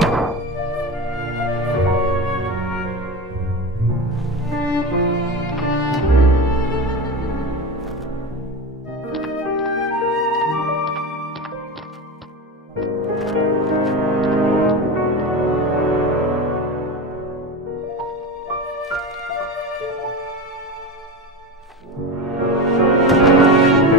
You